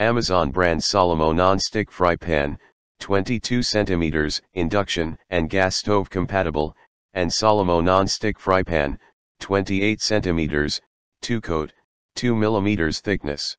Amazon brand Solimo non-stick fry pan, 22 cm induction and gas stove compatible, and Solimo non-stick fry pan, 28 cm, 2 coat, 2 mm thickness.